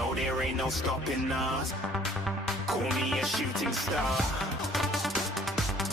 know there ain't no stopping us. Call me a shooting star.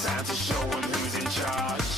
Time to show 'em who's in charge.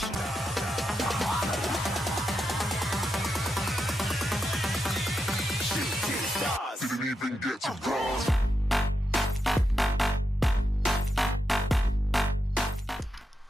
Shooting stars. Didn't even get to cross.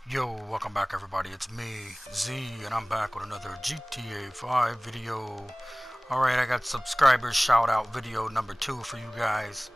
Yo, welcome back everybody, it's me, Z, and I'm back with another GTA 5 video. Alright, I got subscribers shout out video number 2 for you guys.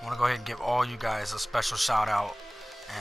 I want to go ahead and give all you guys a special shout out.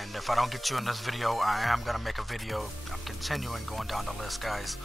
And if I don't get you in this video, I am going to make a video. I'm continuing going down the list, guys.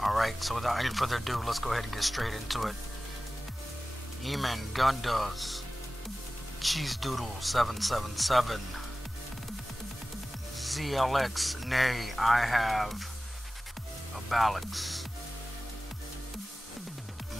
Alright, so without any further ado, let's go ahead and get straight into it. Eamon Gundoes, Cheese Doodle 777. ZLX, nay, I have a Balix.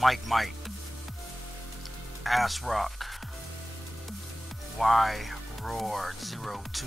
Mike Mike, Ass Rock, Y Roar 02,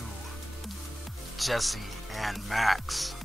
Jesse and Max,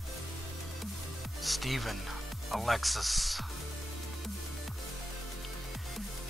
Steven, Alexis,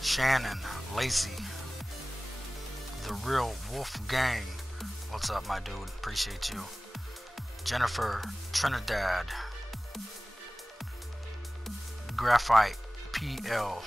Shannon, Lacey, The Real Wolf Gang. What's up, my dude? Appreciate you. Jennifer Trinidad, Graphite PL,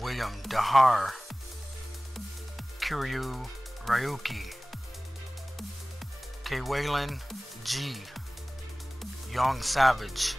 William Dahar, Kuryu Ryuki, K. G, Young Savage,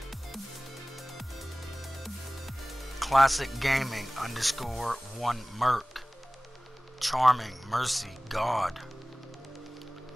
Classic Gaming underscore one Merc, Charming Mercy God.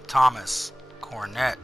Thomas Cornett.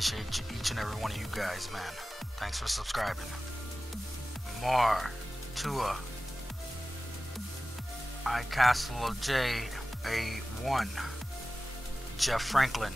Appreciate each and every one of you guys, man. Thanks for subscribing. Mar, Tua, I Castle of J A1, Jeff Franklin,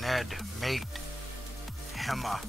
Ned Mate, Hema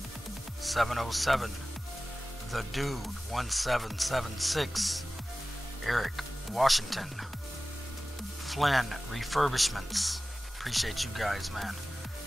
707, The Dude 1776, Eric Washington. Flynn Refurbishments. Appreciate you guys, man.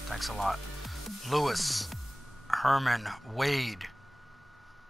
Thanks a lot. Lewis, Herman Wade,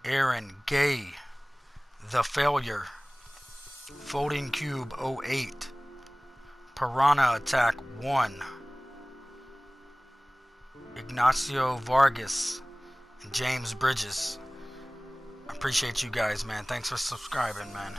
Aaron Gay, The Failure, Folding Cube 08, Piranha Attack 1, Ignacio Vargas, and James Bridges. Appreciate you guys, man. Thanks for subscribing, man.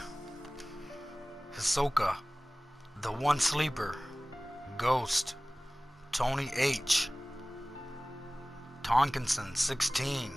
Hisoka. The One Sleeper, Ghost, Tony H, Tonkinson 16,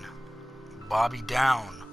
Bobby Down,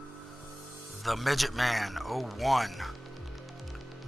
The Midget Man 01,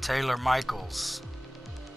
Taylor Michaels,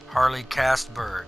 Harley Castberg,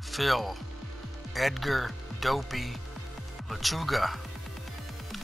Phil, Edgar Dopey, Lachuga,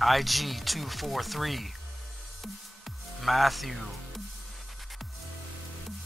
IG243, Matthew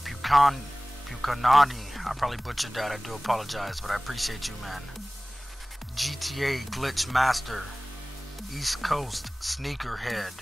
Buchan. Bukanani. I probably butchered that. I do apologize, but I appreciate you, man. GTA Glitch Master. East Coast Sneakerhead.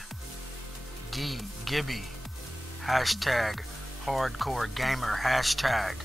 D. Gibby. Hashtag Hardcore Gamer. Hashtag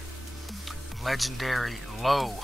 Legendary Low.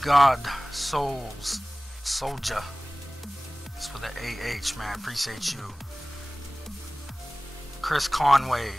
God Souls Soldier. It's for the AH, man. Appreciate you. Chris Conway,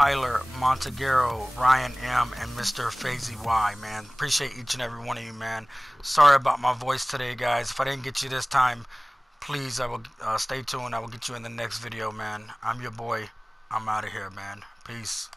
Tyler Montegero, Ryan M, and Mr. Fazy Y, man. Appreciate each and every one of you, man. Sorry about my voice today, guys. If I didn't get you this time, please, I will uh, stay tuned. I will get you in the next video, man. I'm your boy. I'm out of here, man. Peace.